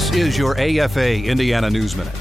This is your AFA Indiana News Minute.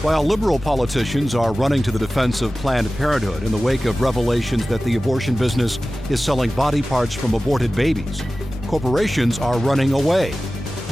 While liberal politicians are running to the defense of Planned Parenthood in the wake of revelations that the abortion business is selling body parts from aborted babies, corporations are running away.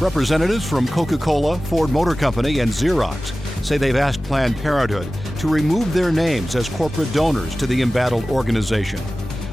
Representatives from Coca Cola, Ford Motor Company, and Xerox say they've asked Planned Parenthood to remove their names as corporate donors to the embattled organization.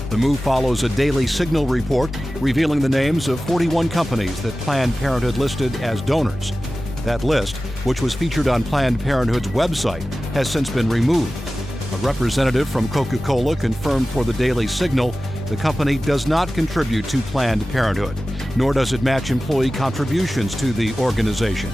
The move follows a Daily Signal report revealing the names of 41 companies that Planned Parenthood listed as donors. That list, which was featured on Planned Parenthood's website, has since been removed. A representative from Coca Cola confirmed for the Daily Signal the company does not contribute to Planned Parenthood, nor does it match employee contributions to the organization.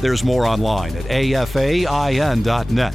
There's more online at afain.net.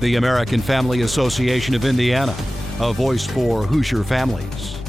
The American Family Association of Indiana, a voice for Hoosier families.